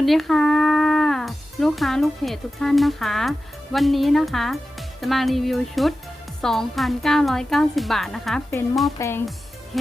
วัสดีค่ะ ลูกค้าลูกเพจทุกท่านนะคะ วันนี้นะคะ จะมารีวิวชุด 2,990 บาทนะคะ เป็นหม้อแปลง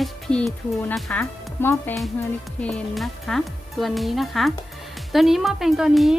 HP2 นะคะ หม้อแปลงเฮอริเคนนะคะ ตัวนี้นะคะ ตัวนี้หม้อแปลงตัวนี้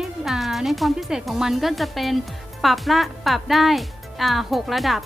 ในความพิเศษของมันก็จะเป็นปรับละปรับได้ 6 ระดับ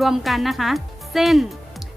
รวมกันนะคะ เส้น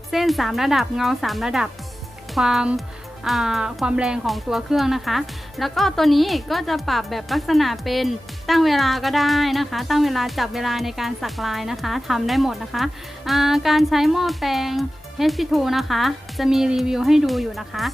เส้น 3 ระดับเงา 3 ระดับความ ความแรงของตัวเครื่องนะคะ แล้วก็ตัวนี้ก็จะปรับแบบลักษณะเป็นตั้งเวลาก็ได้นะคะ ตั้งเวลาจับเวลาในการสักลายนะคะทำได้หมดนะคะาการใช้หม้อแปลง HP2 นะคะ จะมีรีวิวให้ดูอยู่นะคะ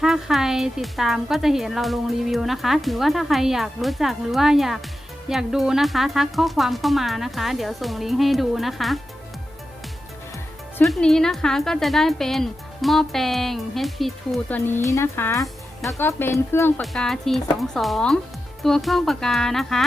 ถ้าใครติดตามก็จะเห็นเราลงรีวิวนะคะ หรือว่าถ้าใครอยากรู้จักหรือว่าอยากอยากดูนะคะ ทักข้อความเข้ามานะคะ เดี๋ยวส่งลิงก์ให้ดูนะคะ ชุดนี้นะคะก็จะได้เป็น หม้อแปลง HP2 ตัวนี้นะคะ แล้วก็เป็นเครื่องปากกา T22 ตัวเครื่องปากกานะคะ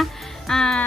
อ่า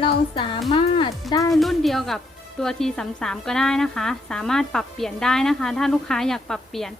เราสามารถได้รุ่นเดียวกับตัว T33 ก็ได้นะคะ สามารถปรับเปลี่ยนได้นะคะ ถ้าลูกค้าอยากปรับเปลี่ยน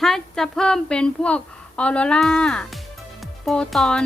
ถ้าจะเพิ่มเป็นพวกออโรราโปรตอน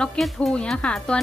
ล็อกเก็ตทูอย่างเงี้ยค่ะ ตัว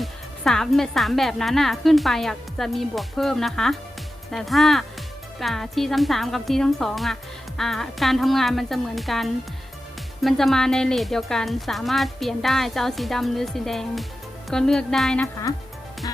สามสามแบบนั้นอะ ขึ้นไปอยากจะมีบวกเพิ่มนะคะ แต่ถ้า ทีสามสามกับทีทั้งสองอะการทำงานมันจะเหมือนกัน มันจะมาในเลทเดียวกัน สามารถเปลี่ยนได้จะเอาสีดำหรือสีแดงก็เลือกได้นะคะะ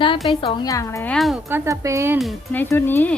ได้ไป 2 อย่างแล้วก็จะเป็นในชุดนี้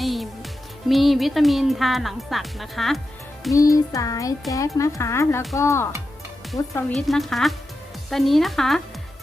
นี่มีวิตามินทาหลังสักนะคะ มีสายแจ็คนะคะ แล้วก็ฟุตสวิตนะคะตอนนี้นะคะ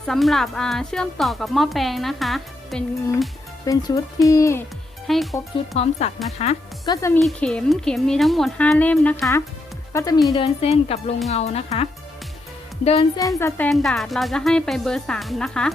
สำหรับเชื่อมต่อกับหม้อแปลงนะคะ เป็นเป็นชุดที่ ให้ครบชุดพร้อมสักนะคะ ก็จะมีเข็มเข็มมีทั้งหมด 5 เล่มนะคะ ก็จะมีเดินเส้นกับลงเงานะคะ เดินเส้นสแตนดาร์ดเราจะให้ไปเบอร์ 3 นะคะ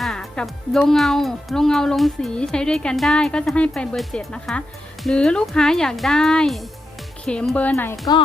อ่ากับลงเงาลงเงาลงสีใช้ด้วยกันได้ก็จะให้ไปเบอร์ 7 นะคะ หรือลูกค้าอยากได้เข็มเบอร์ไหนก็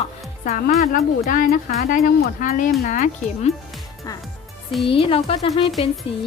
สามารถระบุได้นะคะ ได้ทั้งหมด 5 เล่มนะเข็มอะสีเราก็จะให้เป็นสี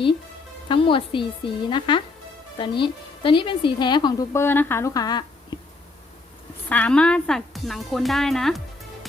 ทั้งหมด 4 สีนะคะ ตัวนี้ตัวนี้เป็นสีแท้ของทูเปอร์นะคะ ลูกค้า สามารถสักหนังคนได้นะ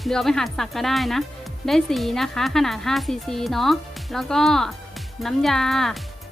หรือเอาไปหัดสักก็ได้นะ ได้สีนะคะขนาด 5 ซีซีเนาะแล้วก็น้ำยา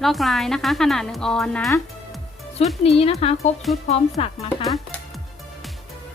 ลอกลายนะคะ ขนาด 1 ออนนะ ชุดนี้นะคะครบชุดพร้อมสักนะคะ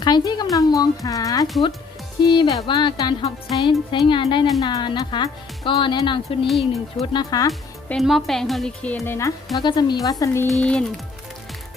ใครที่กำลังมองหาชุดที่แบบว่าการทำใช้ใช้งานได้นานๆนะคะ ก็แนะนำชุดนี้อีกหนึ่งชุดนะคะ เป็นหม้อแปลงเฮอริเคนเลยนะ แล้วก็จะมีวัสลีน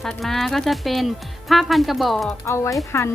ถัดมาก็จะเป็นผ้าพันกระบอกเอาไว้พัน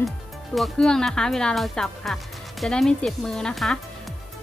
ตัวเครื่องนะคะ เวลาเราจับค่ะ จะได้ไม่เจ็บมือนะคะ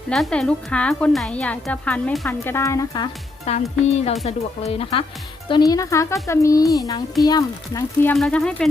แล้วแต่ลูกค้าคนไหนอยากจะพันไม่พันก็ได้นะคะ ตามที่เราสะดวกเลยนะคะ ตัวนี้นะคะก็จะมีหนังเทียมหนังเทียมเราจะให้เป็น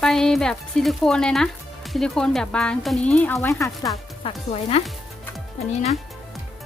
ไปแบบซิลิโคนเลยนะ ซิลิโคนแบบบางตัวนี้เอาไว้หัดสักสักสวยนะตัวนี้นะ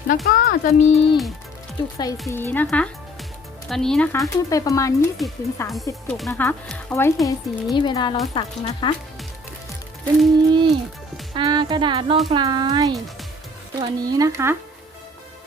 แล้วก็จะมีจุกใส่สีนะคะ ตอนนี้นะคะให้ไปประมาณ 20-30 จุกนะคะ เอาไว้เทสีเวลาเราสักนะคะ จะมีกระดาษลอกลาย ตัวนี้นะคะ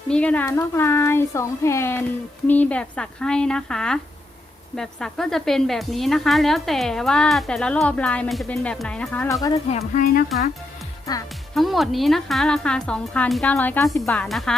มีกระดาษลอกลาย2แผ่นมีแบบสักให้นะคะ แบบสักก็จะเป็นแบบนี้นะคะ แล้วแต่ว่าแต่ละรอบลายมันจะเป็นแบบไหนนะคะ เราก็จะแถมให้นะคะ อะ ทั้งหมดนี้นะคะ ราคา 2,990 บาทนะคะ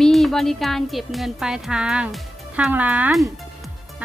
มีบริการเก็บเงินปลายทางทางร้าน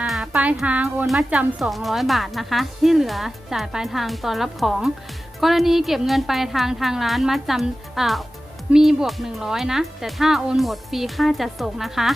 าปลายทางโอนมัดจำ200 บาทนะคะ ที่เหลือจ่ายปลายทางตอนรับของ กรณีเก็บเงินปลายทางทางร้านมัดจำอ่ามีบวก 100 นะ แต่ถ้าโอนหมดฟรีค่าจัดส่งนะคะ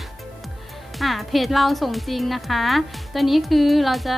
อ่าเพจเราส่งจริงนะคะ ตัวนี้คือเราจะ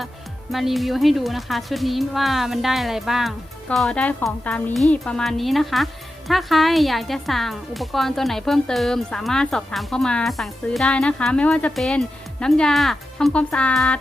มารีวิวให้ดูนะคะ ชุดนี้ว่ามันได้อะไรบ้าง ก็ได้ของตามนี้ประมาณนี้นะคะ ถ้าใครอยากจะสั่งอุปกรณ์ตัวไหนเพิ่มเติม สามารถสอบถามเข้ามาสั่งซื้อได้นะคะ ไม่ว่าจะเป็นน้ำยาทำความสะอาด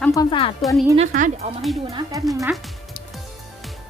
ทำความสะอาดตัวนี้นะคะ เดี๋ยวเอามาให้ดูนะแป๊บนึงนะ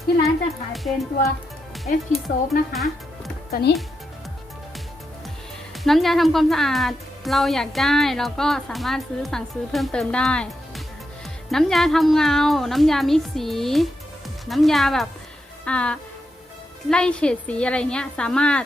ที่ร้านจะขายเป็นตัว SP soap นะคะ ตัวนี้ น้ำยาทำความสะอาดเราอยากได้เราก็สามารถซื้อสั่งซื้อเพิ่มเติมได้ น้ำยาทำเงา น้ำยามิกสี น้ำยาแบบไล่เฉดสีอะไรเงี้ยสามารถ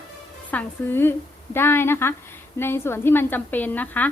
สั่งซื้อได้นะคะ ในส่วนที่มันจำเป็นนะคะ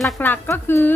หลักๆก็คือ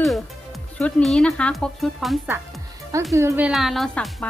ชุดนี้นะคะ ครบชุดพร้อมสักก็คือเวลาเราสักไป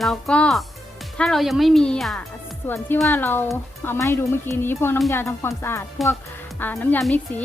เราก็ถ้าเรายังไม่มีอ่าส่วนที่ว่าเราเอามาให้ดูเมื่อกี้นี้ พวกน้ำยาทำความสะอาด พวกน้ำยามิกซ์สี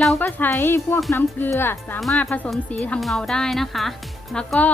เราก็ใช้พวกน้ำเกลือสามารถผสมสีทำเงาได้นะคะ แล้วก็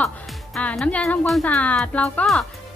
น้ำยาทำความสะอาดเราก็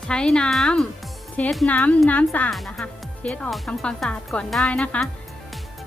ใช้น้ำเช็ดน้ำน้ำสะอาดนะคะ เช็ดออกทำความสะอาดก่อนได้นะคะ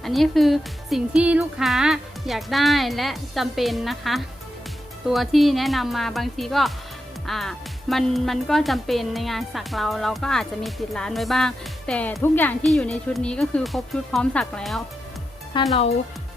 อันนี้คือสิ่งที่ลูกค้าอยากได้และจำเป็นนะคะ ตัวที่แนะนำมาบางทีก็มันมันก็จำเป็นในงานสักเราเราก็อาจจะมีติดร้านไว้บ้าง แต่ทุกอย่างที่อยู่ในชุดนี้ก็คือครบชุดพร้อมสักแล้ว ถ้าเรา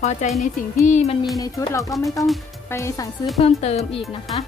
พอใจในสิ่งที่มันมีในชุดเราก็ไม่ต้องไปสั่งซื้อเพิ่มเติมอีกนะคะ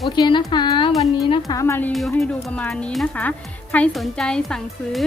โอเคนะคะ วันนี้นะคะมารีวิวให้ดูประมาณนี้นะคะ ใครสนใจสั่งซื้อ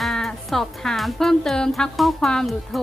อสอบถามเพิ่มเติมทักข้อความหรือโทร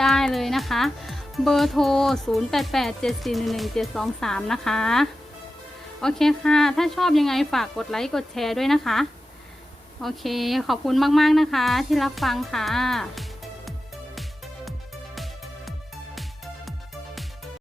ได้เลยนะคะ เบอร์โทร 0887411723 นะคะ โอเคค่ะ ถ้าชอบยังไงฝากกดไลค์กดแชร์ด้วยนะคะ โอเค ขอบคุณมาก ๆ นะคะที่รับฟังค่ะ